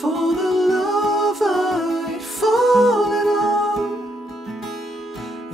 For the love I'd fallen on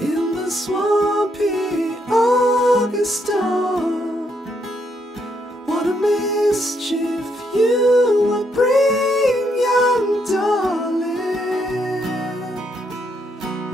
in the swampy August dawn. What a mischief you would bring, young darling,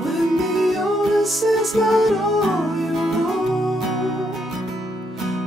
when the onus is not all your own.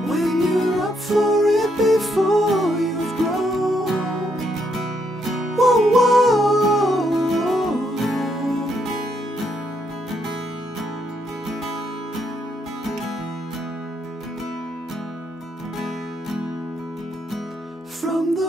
When you're up for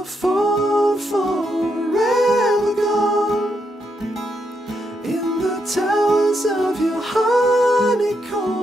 Far, forever gone, in the towers of your honeycomb,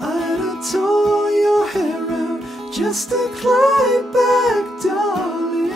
I'd adore your hair out just to climb back, darling.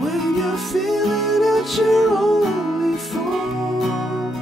When you're feeling at your only phone,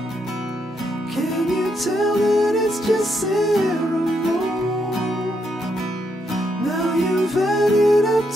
can you tell that it's just ceremony?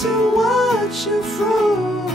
To watch you from.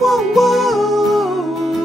Whoa, whoa.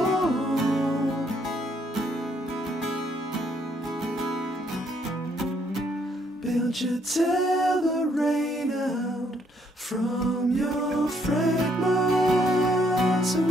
Build your tell the rain out from your fragments. Ooh.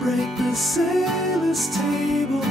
Break the sailor's table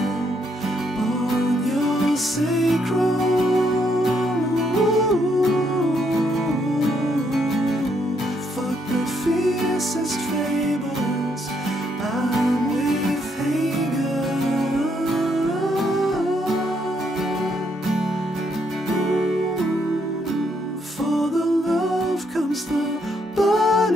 on your sacrum.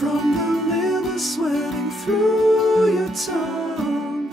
From the liver sweating through your tongue.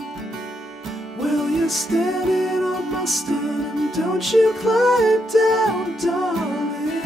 Well, you're standing on mustard, and don't you climb down, darling.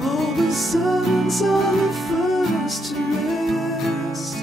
All the suns are the first to rest.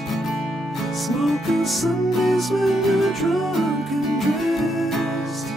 Smoking Sundays when you're drunk and dressed.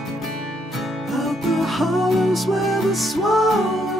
Out the hollows where the swallows